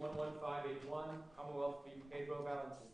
11581, Commonwealth v. Pedro Valentin.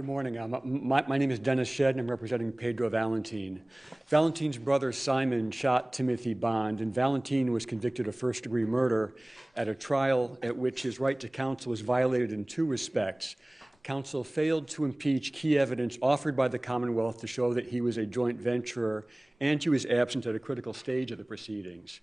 Good morning. Um, my, my, name is Dennis Shedd, and I'm representing Pedro Valentin. Valentin's brother Simon shot Timothy Bond, and Valentin was convicted of first degree murder at a trial at which his right to counsel was violated in two respects. Counsel failed to impeach key evidence offered by the Commonwealth to show that he was a joint venturer, and he was absent at a critical stage of the proceedings.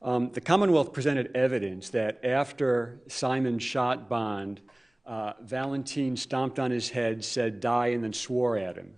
Um, the Commonwealth presented evidence that after Simon shot Bond, uh, Valentin stomped on his head, said die, and then swore at him.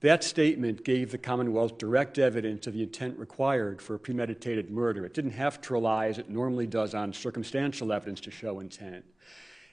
That statement gave the Commonwealth direct evidence of the intent required for premeditated murder. It didn't have to rely, as it normally does, on circumstantial evidence to show intent.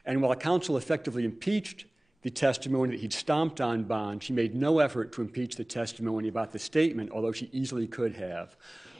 And while counsel effectively impeached the testimony that he'd stomped on Bond, she made no effort to impeach the testimony about the statement, although she easily could have.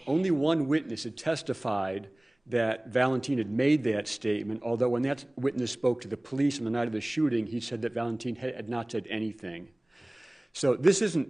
Only one witness had testified that Valentin had made that statement, although when that witness spoke to the police on the night of the shooting, he said that Valentin had not said anything. So this isn't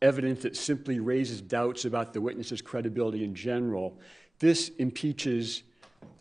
evidence that simply raises doubts about the witness's credibility in general. This impeaches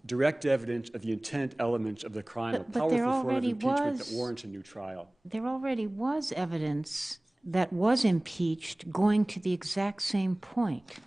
direct evidence of the intent elements of the crime, but, a powerful form of impeachment was, that warrants a new trial. There already was evidence that was impeached going to the exact same point.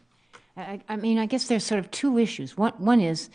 I, I mean, I guess there's sort of two issues. One, one is,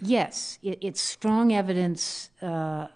yes, it, it's strong evidence uh,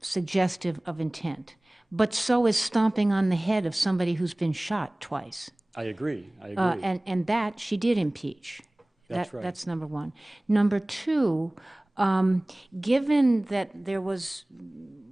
suggestive of intent, but so is stomping on the head of somebody who's been shot twice. I agree. I agree. Uh, and, and that she did impeach. That's that, right. That's number one. Number two, um, given that there was,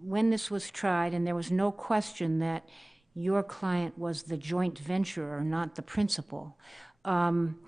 when this was tried, and there was no question that your client was the joint venturer, not the principal, um,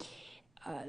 uh,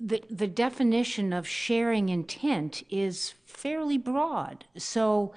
the, the definition of sharing intent is fairly broad. So,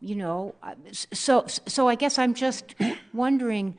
you know, so, so I guess I'm just wondering,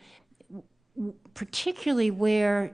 particularly where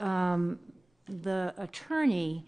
um, the attorney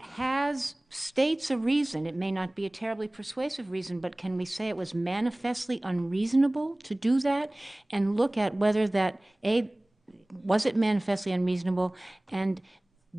has states a reason it may not be a terribly persuasive reason but can we say it was manifestly unreasonable to do that and look at whether that a was it manifestly unreasonable? And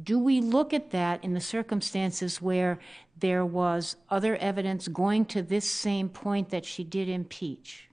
do we look at that in the circumstances where there was other evidence going to this same point that she did impeach?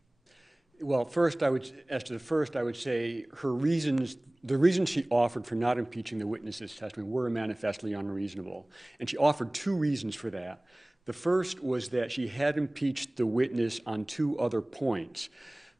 Well, first, I would, as to the first, I would say her reasons, the reasons she offered for not impeaching the witness's testimony were manifestly unreasonable. And she offered two reasons for that. The first was that she had impeached the witness on two other points.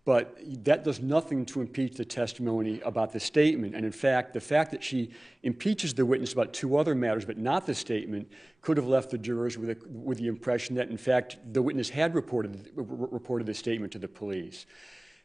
But that does nothing to impeach the testimony about the statement. And in fact, the fact that she impeaches the witness about two other matters, but not the statement, could have left the jurors with, a, with the impression that, in fact, the witness had reported, reported the statement to the police.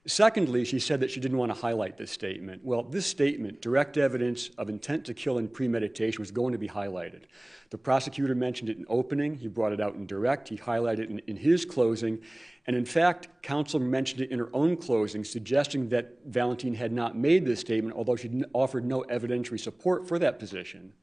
Secondly, she said that she didn't want to highlight this statement. Well, this statement, direct evidence of intent to kill and premeditation, was going to be highlighted. The prosecutor mentioned it in opening, he brought it out in direct, he highlighted it in, in his closing, and in fact, counsel mentioned it in her own closing, suggesting that Valentin had not made this statement, although she offered no evidentiary support for that position.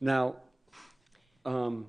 Now, um,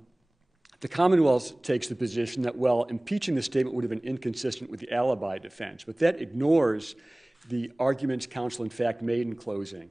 the Commonwealth takes the position that, well, impeaching the statement would have been inconsistent with the alibi defense, but that ignores the arguments counsel, in fact, made in closing.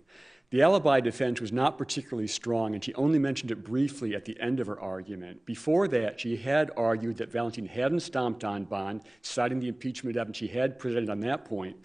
The alibi defense was not particularly strong, and she only mentioned it briefly at the end of her argument. Before that, she had argued that Valentin hadn't stomped on Bond, citing the impeachment evidence she had presented on that point.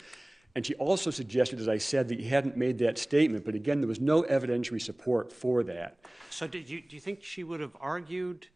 And she also suggested, as I said, that he hadn't made that statement, but again, there was no evidentiary support for that. So, did you, do you think she would have argued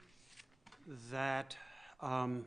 that? Um,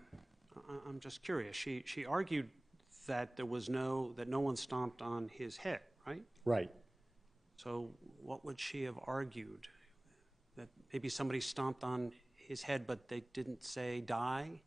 I'm just curious. She she argued that there was no that no one stomped on his head, right? Right. So, what would she have argued? That maybe somebody stomped on his head, but they didn't say die?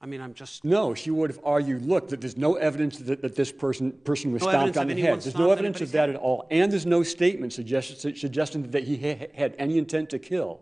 I mean, I'm just. No, she would have argued look, that there's no evidence that, that this person, person was no stomped on the head. There's no evidence of that at all. And there's no statement suggesting, suggesting that he ha had any intent to kill.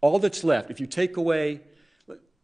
All that's left, if you take away.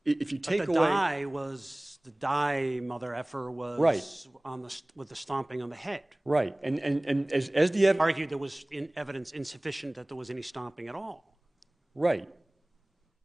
If you take but the away. die was the die mother effer was right. on the with the stomping on the head. Right, and and, and as as the ev- argued there was in evidence insufficient that there was any stomping at all. Right.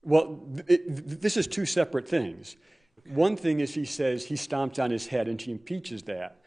Well, th- it, th- this is two separate things. One thing is he says he stomped on his head and she impeaches that.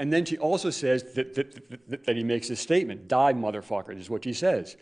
And then she also says that, that, that, that he makes a statement, die motherfucker, is what she says.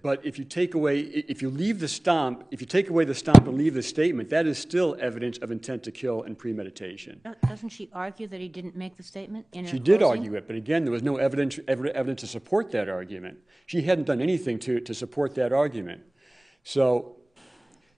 But if you take away, if you leave the stomp, if you take away the stomp and leave the statement, that is still evidence of intent to kill and premeditation. Doesn't she argue that he didn't make the statement in her She did closing? argue it, but again, there was no evidence, evidence to support that argument. She hadn't done anything to, to support that argument. So,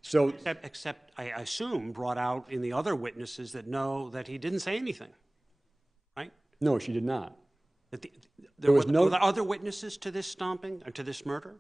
so Except, except, I assume, brought out in the other witnesses that know that he didn't say anything, right? No, she did not. That the, There was were, no- other witnesses to this stomping, or to this murder?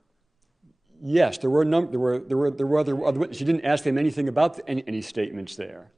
Yes, there were num, there were, there were, there were other, other witnesses. She didn't ask them anything about the- any, any statements there.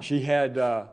She had, uh,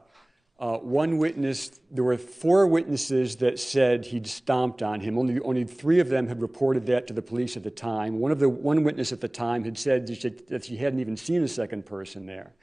uh, one witness, there were four witnesses that said he'd stomped on him. Only, only three of them had reported that to the police at the time. One of the, one witness at the time had said that she, that she hadn't even seen a second person there.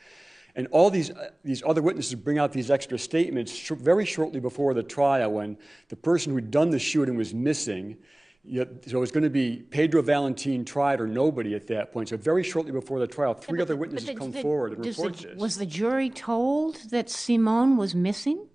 And all these, uh, these other witnesses bring out these extra statements sh- very shortly before the trial when the person who'd done the shooting was missing. Yet, so it was going to be Pedro Valentin tried or nobody at that point. So very shortly before the trial, three But other the- witnesses the- come the- forward and does the- report this. Was the jury told that Simone was missing?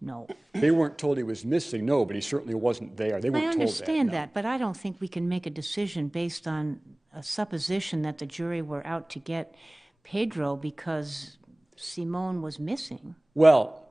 No. They weren't told he was missing, no, but he certainly wasn't there. They weren't told that. I understand no. that, but I don't think we can make a decision based on a supposition that the jury were out to get Pedro because Simone was missing. Well,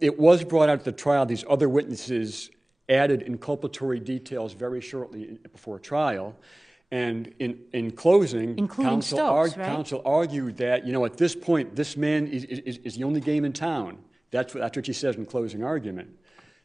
it was brought out at the trial. These other witnesses added inculpatory details very shortly before trial. And in, in closing, counsel, Stokes, arg- right? counsel argued that, you know, at this point, this man is, is, is the only game in town. That's what, that's what she says in closing argument.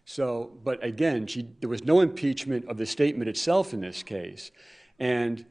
So, but again, she, there was no impeachment of the statement itself in this case. And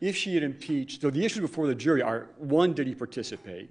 if she had impeached, so the issues before the jury are, one, did he participate?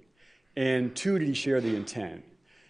And two, did he share the intent?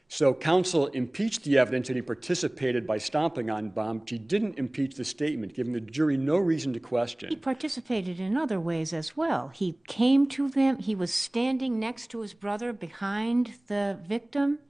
So counsel impeached the evidence that he participated by stomping on Bond. She didn't impeach the statement, giving the jury no reason to question. He participated in other ways as well. He came to them, he was standing next to his brother behind the victim.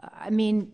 I mean,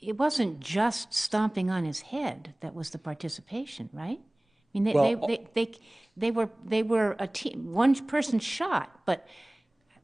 it wasn't just stomping on his head that was the participation, right? I mean, they, they, they, they, they were, they were a team. One person shot, but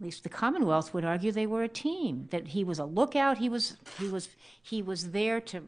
at least the Commonwealth would argue they were a team. That he was a lookout. He was, he was, he was there to,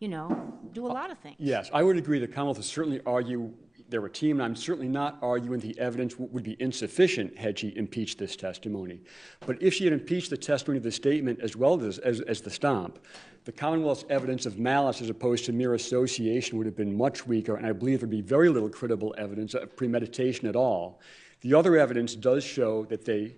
you know, do a uh, lot of things. Yes, I would agree that Commonwealth would certainly argue they're a team, and I'm certainly not arguing the evidence w- would be insufficient had she impeached this testimony. But if she had impeached the testimony of the statement as well as, as, as the stomp, the Commonwealth's evidence of malice as opposed to mere association would have been much weaker, and I believe there'd be very little credible evidence of premeditation at all. The other evidence does show that they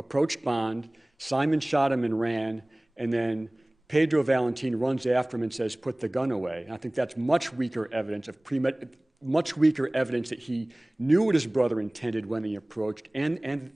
approached Bond, Simon shot him and ran, and then Pedro Valentin runs after him and says, "Put the gun away." And I think that's much weaker evidence of premed- much weaker evidence that he knew what his brother intended when he approached, and and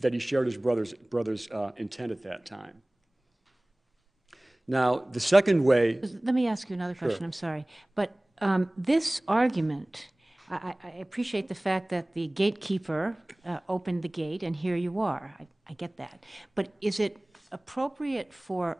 that he shared his brother's brother's uh, intent at that time. Now, the second way, Let me ask you another question, I'm sorry. But um, this argument, I, I appreciate the fact that the gatekeeper uh, opened the gate, and here you are. I, I get that. But is it appropriate for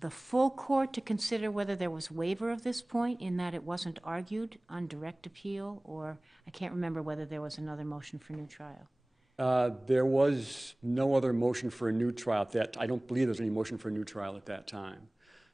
the full court to consider whether there was waiver of this point, in that it wasn't argued on direct appeal, or, I can't remember whether there was another motion for new trial? uh, there was no other motion for a new trial at that. I don't believe there was any motion for a new trial at that time.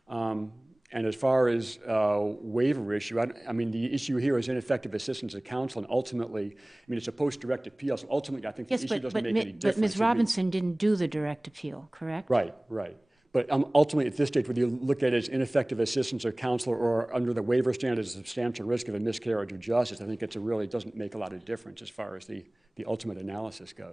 Um, and as far as uh, waiver issue, I, I mean, the issue here is ineffective assistance of counsel, and ultimately, I mean, it's a post-direct appeal, so ultimately, I think the Yes, issue but, doesn't but, make any but difference. Ms. It'd be- Robinson didn't do the direct appeal, correct? Right, right. But um, ultimately, at this stage, whether you look at it as ineffective assistance of counsel or under the waiver standard as a substantial risk of a miscarriage of justice, I think it's a really doesn't make a lot of difference as far as the, the ultimate analysis goes.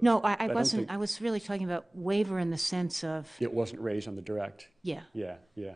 No, I, I wasn't, think- I was really talking about waiver in the sense of, It wasn't raised on the direct. yeah. Yeah, yeah.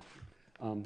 Um,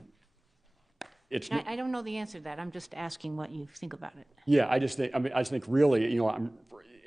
It's, I, I don't know the answer to that, I'm just asking what you think about it. yeah, I just think, I mean, I just think really, you know, I'm,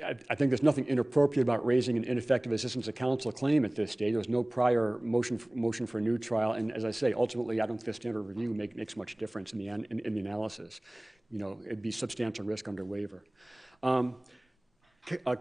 I, I think there's nothing inappropriate about raising an ineffective assistance of counsel claim at this stage. There was no prior motion, motion for a new trial, and as I say, ultimately, I don't think the standard review make, makes much difference in the, an- in, in the analysis. You know, it'd be substantial risk under waiver. Um, uh,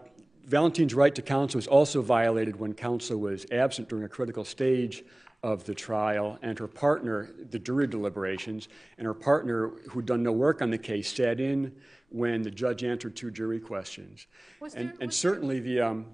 Valentin's right to counsel was also violated when counsel was absent during a critical stage of the trial, and her partner, the jury deliberations, and her partner, who'd done no work on the case, sat in when the judge answered two jury questions. Was And, there- and was there- certainly the, um,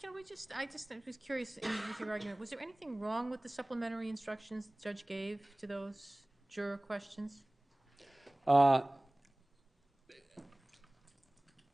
Can we just, I just was curious in- with your argument, was there anything wrong with the supplementary instructions the judge gave to those juror questions? uh,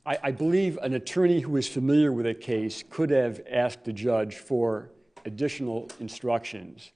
I, I believe an attorney who is familiar with a case could have asked the judge for additional instructions.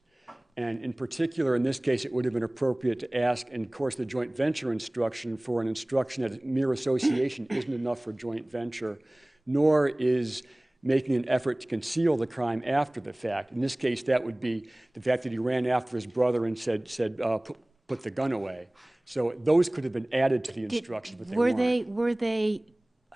And in particular, in this case, it would have been appropriate to ask, and of course, the joint venture instruction for an instruction that mere association isn't enough for joint venture, nor is making an effort to conceal the crime after the fact. In this case, that would be the fact that he ran after his brother and said, said uh, put, put the gun away. So those could have been added to the Did- instructions, but they Were weren't. they, were they,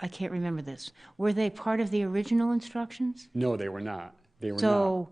I can't remember this, were they part of the original instructions? No, they were not. They were not. So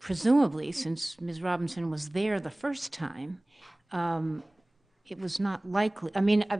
presumably, since Ms. Robinson was there the first time, um, it was not likely, I mean, uh,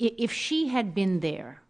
i- if she had been there,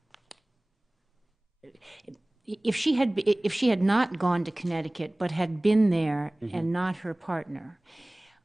if she had, if she had not gone to Connecticut, but had been there and not her partner,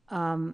um,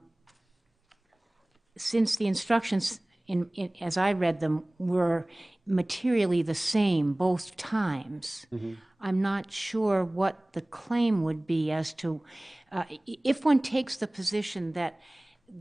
since the instructions, in, in, as I read them, were materially the same both times, I'm not sure what the claim would be as to, uh, if one takes the position that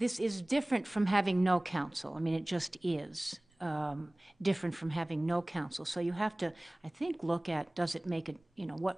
this is different from having no counsel, I mean, it just is, um, different from having no counsel. So you have to, I think, look at, does it make it, you know, what,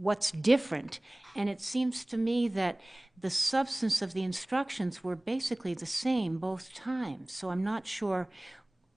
what's different. And it seems to me that the substance of the instructions were basically the same both times. So I'm not sure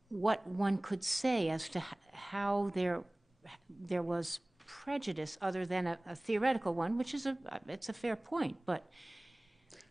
what one could say as to how there, there was prejudice other than a, a theoretical one, which is a, it's a fair point, but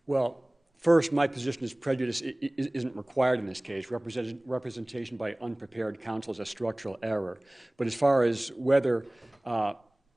Well, first, my position is prejudice isn't required in this case. Representation by unprepared counsel is a structural error. But as far as whether uh,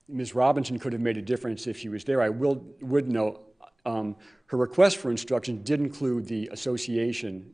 Ms. Robinson could have made a difference if she was there, I will, would note, um, her request for instruction did include the association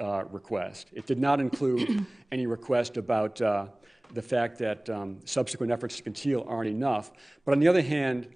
uh, request. It did not include any request about uh, the fact that um, subsequent efforts to conceal aren't enough. But on the other hand,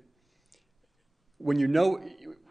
when you know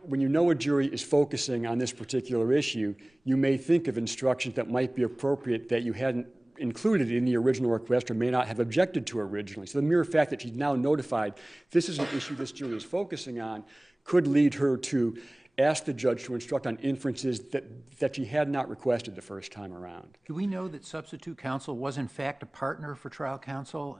when you know a jury is focusing on this particular issue, you may think of instructions that might be appropriate that you hadn't included in the original request or may not have objected to originally. So the mere fact that she's now notified this is an issue this jury is focusing on could lead her to ask the judge to instruct on inferences that, that she had not requested the first time around. Do we know that substitute counsel was in fact a partner for trial counsel,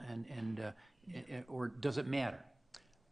and, and, uh, or does it matter?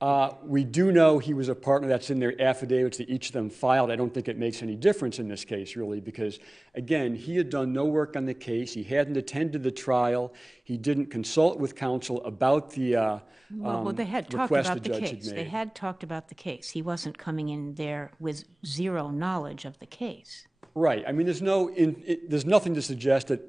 Uh, We do know he was a partner, that's in their affidavits that each of them filed. I don't think it makes any difference in this case, really, because, again, he had done no work on the case, he hadn't attended the trial, he didn't consult with counsel about the uh, Well, well, um, they had talked about the the case. They had talked about the case. He wasn't coming in there with zero knowledge of the case. Right, I mean, there's no, in, it, there's nothing to suggest that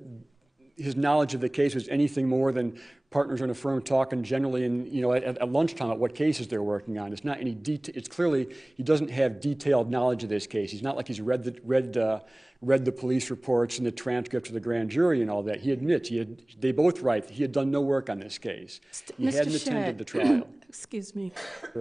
his knowledge of the case was anything more than partners in a firm talking generally in, you know, at, at lunchtime at what cases they're working on. It's not any detail, it's clearly, he doesn't have detailed knowledge of this case. He's not like he's read the, read, uh, read the police reports and the transcripts of the grand jury and all that. He admits, he had, they both write, he had done no work on this case. He Mr. hadn't Shedd, attended the trial. Excuse me.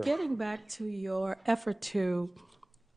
Getting back to your effort to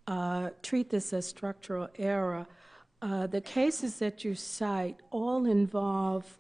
uh, treat this as structural error, uh, the cases that you cite all involve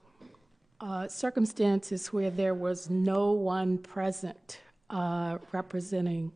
uh, circumstances where there was no one present uh, representing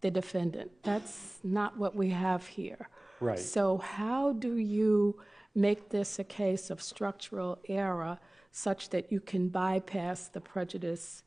the defendant. That's not what we have here. Right. So how do you make this a case of structural error such that you can bypass the prejudice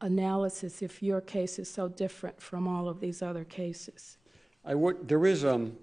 analysis if your case is so different from all of these other cases? I would, there is, um,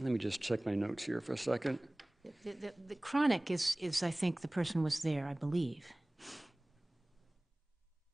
let me just check my notes here for a second. The, the, the Cronic is, is, I think, the person was there, I believe.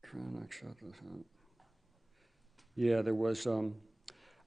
Cronic Yeah, there was, um,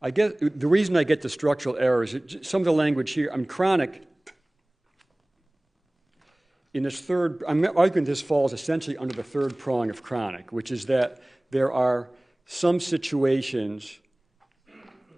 I get, the reason I get the structural errors, it- some of the language here, I'm Cronic, in this third, I'm arguing this falls essentially under the third prong of Cronic, which is that there are some situations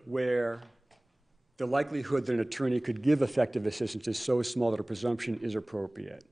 where the likelihood that an attorney could give effective assistance is so small that a presumption is appropriate.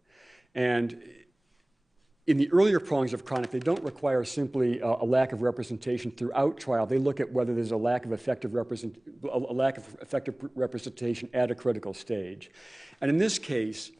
And in the earlier prongs of Cronic, they don't require simply a, a lack of representation throughout trial. They look at whether there's a lack of effective represent, a, a lack of effective representation at a critical stage. And in this case,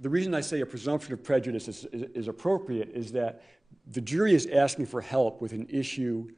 the reason I say a presumption of prejudice is, is, is appropriate is that the jury is asking for help with an issue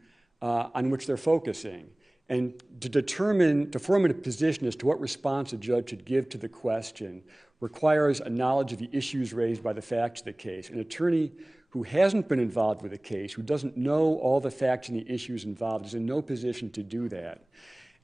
uh, on which they're focusing. And to determine, to form a position as to what response a judge should give to the question requires a knowledge of the issues raised by the facts of the case. An attorney who hasn't been involved with a case, who doesn't know all the facts and the issues involved, is in no position to do that.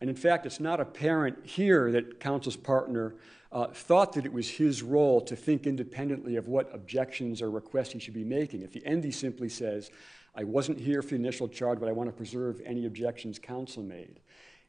And in fact, it's not apparent here that counsel's partner uh, thought that it was his role to think independently of what objections or requests he should be making. At the end, he simply says, I wasn't here for the initial charge, but I want to preserve any objections counsel made.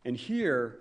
And here,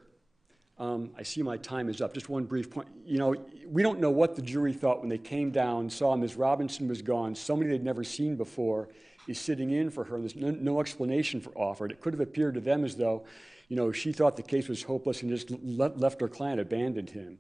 um, I see my time is up. Just one brief point. You know, we don't know what the jury thought when they came down, saw Ms. Robinson was gone, somebody they'd never seen before is sitting in for her, there's no, no explanation for offered. It could have appeared to them as though, you know, she thought the case was hopeless and just le- left her client, abandoned him.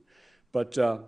But uh,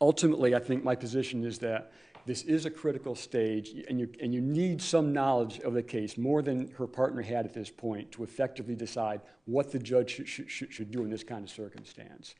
ultimately, I think my position is that this is a critical stage, and you, and you need some knowledge of the case, more than her partner had at this point, to effectively decide what the judge should, should, should do in this kind of circumstance.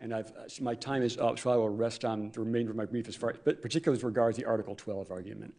And I've, uh, my time is up, so I will rest on the remainder of my brief, as far, but particularly as regards the Article 12 argument.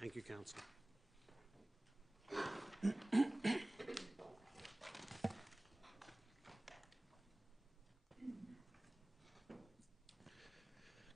Thank you, counsel.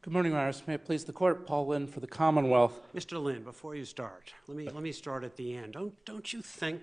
Good morning, Your Honors. May it please the court, Paul Lynn for the Commonwealth. Mr. Lynn, before you start, let me, let me start at the end. Don't, don't you think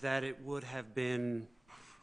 that it would have been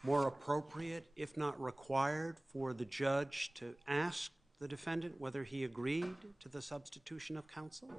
more appropriate, if not required, for the judge to ask the defendant whether he agreed to the substitution of counsel?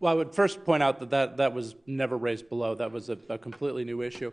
Well, I would first point out that that, that was never raised below. That was a, a completely new issue.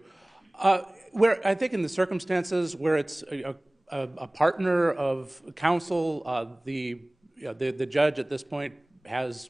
Uh, where I think in the circumstances where it's a, a, a partner of counsel, uh, the, you know, the the judge at this point has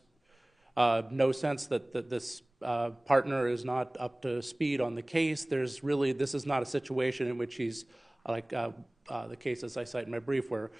uh, no sense that, that this uh, partner is not up to speed on the case. There's really this is not a situation in which he's like uh, uh, the cases I cite in my brief where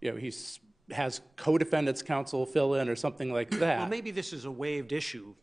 you know he's has co-defendants counsel fill in or something like that. Well, maybe this is a waived issue.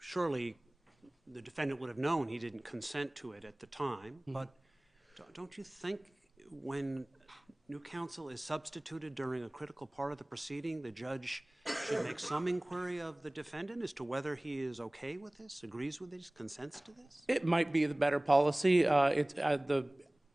Surely the defendant would have known he didn't consent to it at the time, but don't- don't you think when new counsel is substituted during a critical part of the proceeding, the judge should make some inquiry of the defendant as to whether he is okay with this, agrees with this, consents to this? It might be the better policy. Uh, uh, the,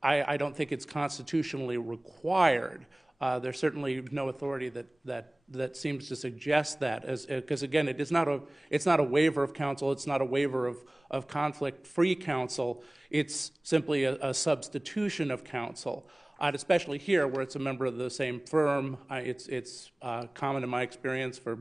I, I don't think it's constitutionally required. Uh, there's certainly no authority that, that, that seems to suggest that, as, because again, it is not a, it's not a waiver of counsel, it's not a waiver of, of conflict-free counsel, it's simply a, a substitution of counsel. And especially here, where it's a member of the same firm, I, it's, it's uh, common in my experience for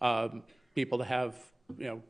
um, people to have, you know,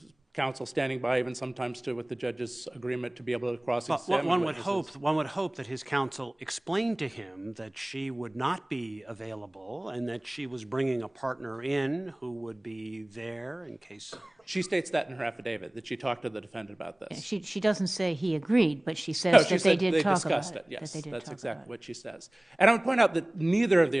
counsel standing by, even sometimes to with the judge's agreement to be able to cross-examine one would hope, one would hope that his counsel explained to him that she would not be available and that she was bringing a partner in who would be there in case. She states that in her affidavit, that she talked to the defendant about this. She, she doesn't say he agreed, but she No, says she that they did they talk about discussed it. it, yes. that they did That's talk exactly about it. what she says. And I would point out that neither of the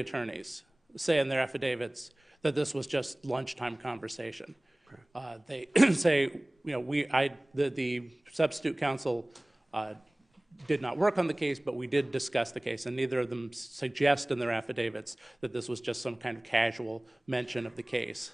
attorneys say in their affidavits that this was just lunchtime conversation. Uh, They say, you know, we, I, the, the substitute counsel uh, did not work on the case, but we did discuss the case, and neither of them suggest in their affidavits that this was just some kind of casual mention of the case.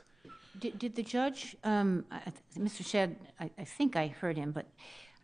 Did, did the judge, um, I- I Mr. Shedd, I, I think I heard him, but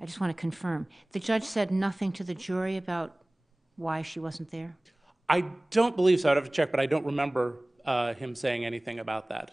I just want to confirm. The judge said nothing to the jury about why she wasn't there? I don't believe so. I'd have to check, but I don't remember uh, him saying anything about that.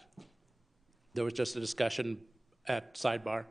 There was just a discussion at sidebar,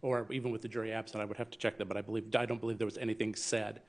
or even with the jury absent. I would have to check that, but I believe I don't believe there was anything said.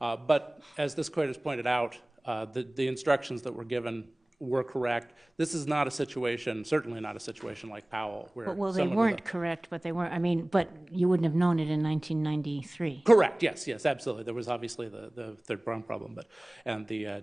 Uh, but as this court has pointed out, uh, the, the instructions that were given were correct. This is not a situation, certainly not a situation like Powell, where well, they someone with a- weren't correct, but they weren't, I mean, but you wouldn't have known it in 1993. Correct, yes, yes, absolutely. There was obviously the, the third prong problem, but, and the uh,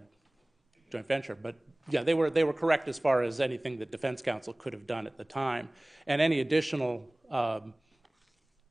joint venture. But, yeah, they were, they were correct as far as anything that defense counsel could have done at the time. And any additional um,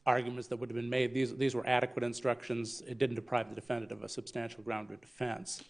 arguments that would have been made, these, these were adequate instructions. It didn't deprive the defendant of a substantial ground of defense.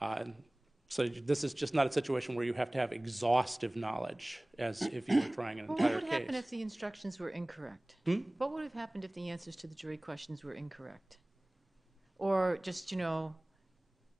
Uh, and So this is just not a situation where you have to have exhaustive knowledge as if you were trying an Well, entire what would happen if the instructions were incorrect? What would have happened if the answers to the jury questions were incorrect? Or just, you know,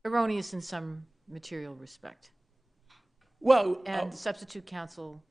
erroneous in some material respect? Well, uh, and substitute counsel,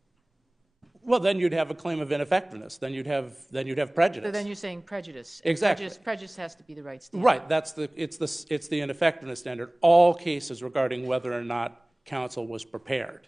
well, then you'd have a claim of ineffectiveness. Then you'd have, then you'd have prejudice. so then you're saying prejudice. Exactly. Prejudice, prejudice has to be the right standard. Right, that's the, it's the, it's the ineffectiveness standard. All cases regarding whether or not counsel was prepared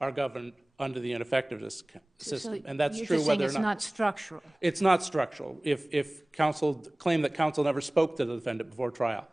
are governed under the ineffectiveness ca- So system, and that's you're true just saying whether or it's not. not structural. It's not structural. If, if counsel, claim that counsel never spoke to the defendant before trial,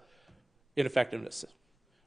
ineffectiveness.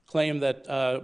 Claim that uh,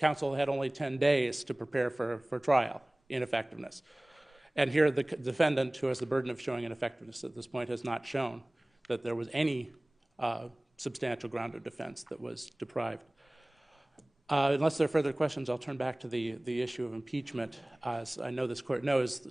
counsel had only 10 days to prepare for, trial, ineffectiveness. And here, the defendant, who has the burden of showing ineffectiveness at this point, has not shown that there was any uh, substantial ground of defense that was deprived. Uh, Unless there are further questions, I'll turn back to the, the issue of impeachment. As I know this court knows,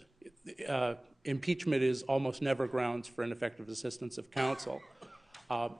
uh, impeachment is almost never grounds for ineffective assistance of counsel.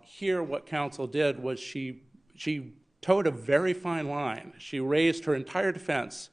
Here, what counsel did was she, she toed a very fine line. She raised her entire defense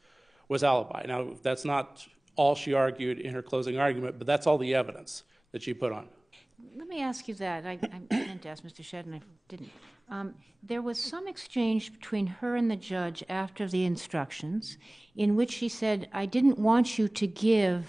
was alibi. Now, that's not all she argued in her closing argument, but that's all the evidence that she put on. Let me ask you that. I, I meant to ask Mr. Shedd, and I didn't. Um, there was some exchange between her and the judge after the instructions in which she said, I didn't want you to give,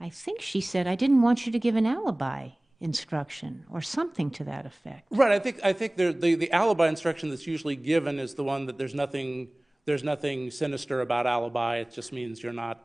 I think she said, I didn't want you to give an alibi instruction or something to that effect. Right, I think, I think the, the, the alibi instruction that's usually given is the one that there's nothing, there's nothing sinister about alibi. It just means you're not,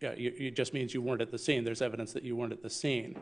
yeah, you, it just means you weren't at the scene. There's evidence that you weren't at the scene.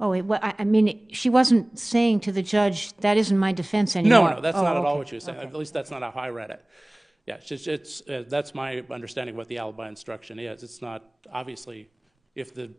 Oh, it, wa- I, I mean, she wasn't saying to the judge, that isn't my defense anymore. No, no, that's Oh, not at all what she was saying. okay. At least that's not how I read it. Yeah, it's, just- it's, uh, that's my understanding of what the alibi instruction is. It's not, obviously, if the,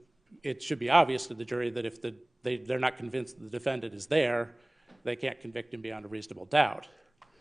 it should be obvious to the jury that if the, they, they're not convinced the defendant is there, they can't convict him beyond a reasonable doubt.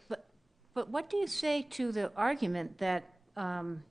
But, but what do you say to the argument that um,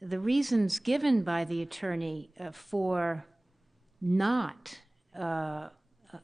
the reasons given by the attorney uh, for not uh, uh,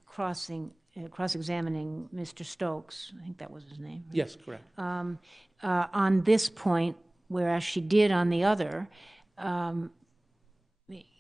crossing, uh, cross-examining Mr. Stokes, I think that was his name, Yes, correct. um, uh, on this point, whereas she did on the other, um,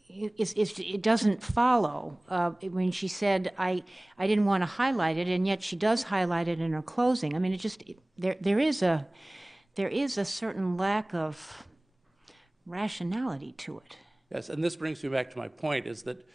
it doesn't follow. Uh, when she said, I, I didn't want to highlight it, and yet she does highlight it in her closing. I mean, it just, there, there is a, there is a certain lack of rationality to it. Yes, and this brings me back to my point, is that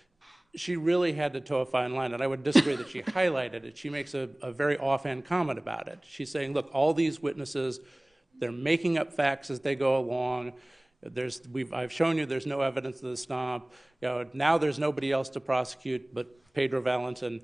she really had to toe a fine line, and I would disagree that she highlighted it. She makes a, a very offhand comment about it. She's saying, look, all these witnesses, they're making up facts as they go along. There's, we've, I've shown you there's no evidence of the stomp. You know, now there's nobody else to prosecute but Pedro Valentin.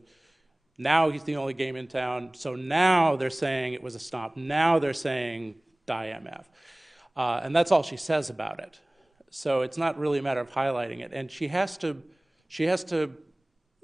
Now he's the only game in town. So now they're saying it was a stomp. Now they're saying die MF. Uh, and that's all she says about it. So it's not really a matter of highlighting it. And she has to, she has to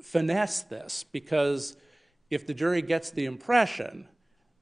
finesse this because if the jury gets the impression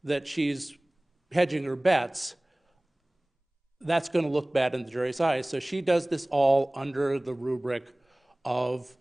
that she's hedging her bets, that's going to look bad in the jury's eyes. So she does this all under the rubric of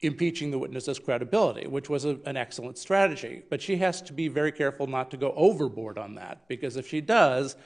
impeaching the witness's credibility, which was a, an excellent strategy. But she has to be very careful not to go overboard on that, because if she does,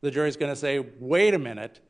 the jury's going to say, wait a minute,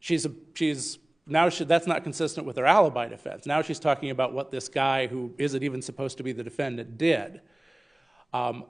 she's, a, she's now she, that's not consistent with her alibi defense. Now she's talking about what this guy who isn't even supposed to be the defendant did. Um,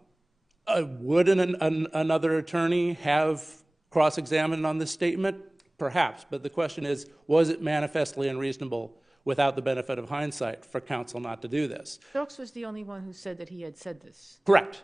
uh, would an, an, another attorney have cross-examined on this statement? Perhaps, but the question is, was it manifestly unreasonable without the benefit of hindsight for counsel not to do this? Stokes was the only one who said that he had said this. Correct.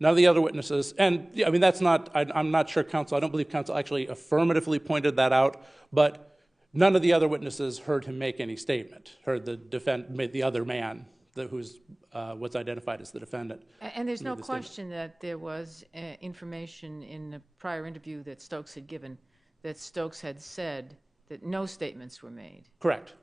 None of the other witnesses, and I mean, that's not, I, I'm not sure counsel, I don't believe counsel actually affirmatively pointed that out, but none of the other witnesses heard him make any statement, heard the defend, made the other man, the, who's, uh, was identified as the defendant. And there's no the question that there was uh, information in the prior interview that Stokes had given, that Stokes had said that no statements were made. Correct.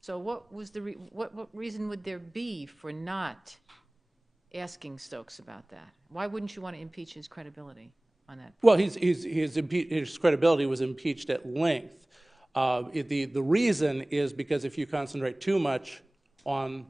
So what was the, re- what, what reason would there be for not asking Stokes about that? Why wouldn't you want to impeach his credibility on that? Well, he's, he's, his, impe- his credibility was impeached at length. Uh, it- the, the reason is because if you concentrate too much on,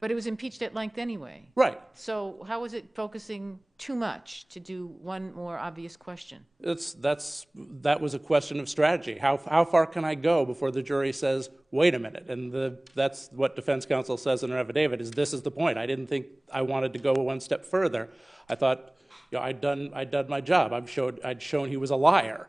But it was impeached at length anyway. right, So how was it focusing too much to do one more obvious question? That's, that's, that was a question of strategy. How, how far can I go before the jury says, wait a minute? And the, that's what defense counsel says in her affidavit, is this is the point. I didn't think I wanted to go one step further. I thought you know, I'd done, I'd done my job. I've showed, I'd shown he was a liar.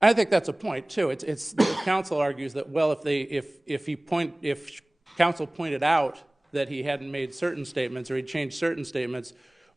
I think that's a point too. It's, it's, the counsel argues that, well, if they, if, if he point, if counsel pointed out that he hadn't made certain statements or he changed certain statements,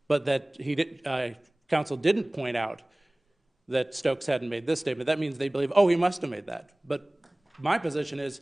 but that he did, uh, counsel didn't point out that Stokes hadn't made this statement, that means they believe, oh, he must have made that. But my position is,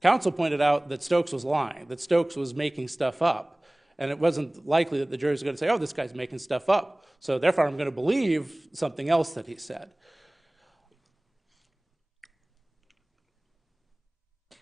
counsel pointed out that Stokes was lying, that Stokes was making stuff up. And it wasn't likely that the jury's going to say, oh, this guy's making stuff up. So therefore, I'm going to believe something else that he said.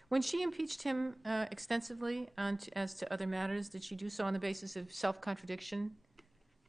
When she impeached him uh, extensively on, t- as to other matters, did she do so on the basis of self-contradiction?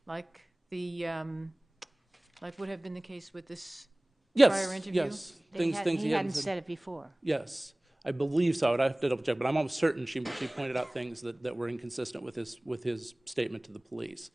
Like the, um, like would have been the case with this Yes, prior interview? yes. They Things, had- things He he hadn't hadn't said. said it before. Yes, I believe so. I'd have to double check, but I'm almost certain she, she pointed out things that, that were inconsistent with his, with his statement to the police.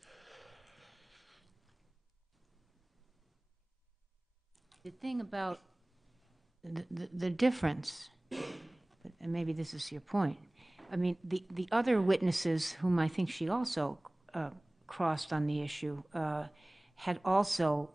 The thing about the, the, the difference, and maybe this is your point, I mean, the, the other witnesses whom I think she also uh, crossed on the issue uh, had also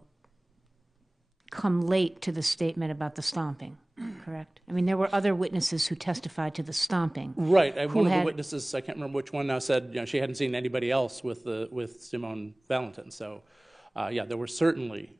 come late to the statement about the stomping, correct? I mean, there were other witnesses who testified to the stomping. Right, I- one of the witnesses, I can't remember which one now, said, you know, she hadn't seen anybody else with the, with Simone Valentin. So, uh, yeah, there were certainly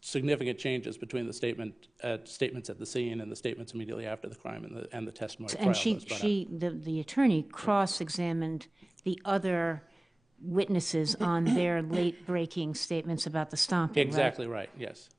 significant changes between the statement, uh, statements at the scene and the statements immediately after the crime and the, and the testimony at. And she, was brought out. she, the, the attorney cross-examined the other witnesses on their late-breaking statements about the stomping, right? Exactly right, yes.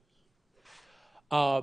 Uh,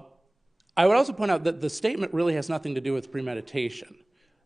I would also point out that the statement really has nothing to do with premeditation.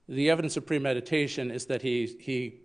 The evidence of premeditation is that he, he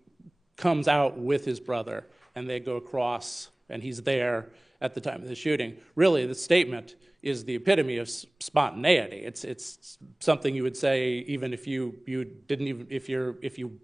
comes out with his brother and they go across and he's there at the time of the shooting. Really, the statement is the epitome of spontaneity. It's, it's something you would say even if you, you didn't even, if you're, if you,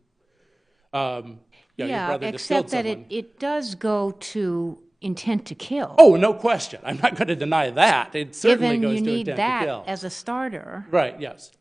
um, you know, your Yeah, except that it, someone. it does go to intent to kill. Oh, no question. I'm not going to deny that. It certainly Given goes you to need intent to that kill. as a starter. Right, yes.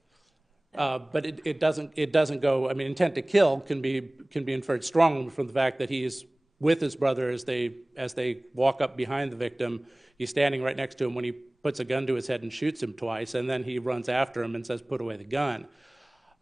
Uh, But it, it doesn't, it doesn't go, I mean, intent to kill can be, can be inferred strongly from the fact that he's with his brother as they, as they walk up behind the victim. He's standing right next to him when he puts a gun to his head and shoots him twice, and then he runs after him and says, put away the gun.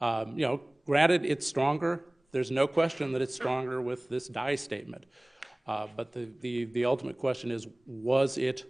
Um, You know, granted, it's stronger. There's no question that it's stronger with this die statement. Uh, But the, the, the ultimate question is, was it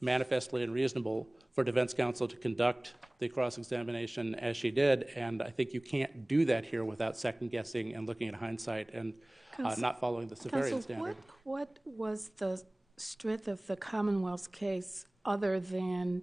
manifestly unreasonable for defense counsel to conduct the cross-examination as she did? And I think you can't do that here without second-guessing and looking at hindsight and Uh, counsel- not following the Saferian Counsel, standard. what, what was the strength of the Commonwealth's case other than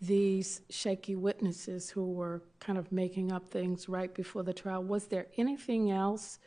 these shaky witnesses who were kind of making up things right before the trial? Was there anything else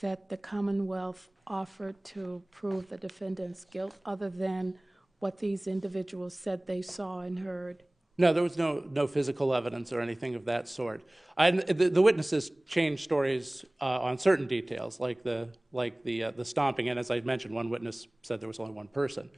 that the Commonwealth offered to prove the defendant's guilt other than what these individuals said they saw and heard? No, there was no, no physical evidence or anything of that sort. And the, the witnesses changed stories uh, on certain details, like the, like the, uh, the stomping. And as I mentioned, one witness said there was only one person.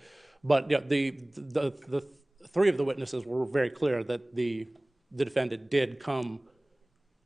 But you know, the, the, the three of the witnesses were very clear that the, the defendant did come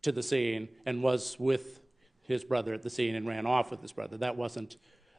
to the scene and was with his brother at the scene and ran off with his brother. That wasn't,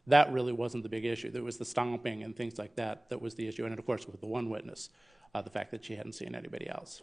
that really wasn't the big issue. There was the stomping and things like that that was the issue. And of course, with the one witness, Uh, the fact that she hadn't seen anybody else.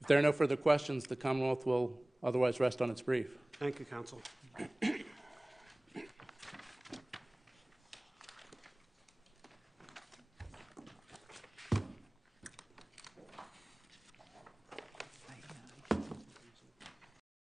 If there are no further questions, the Commonwealth will otherwise rest on its brief. Thank you, counsel.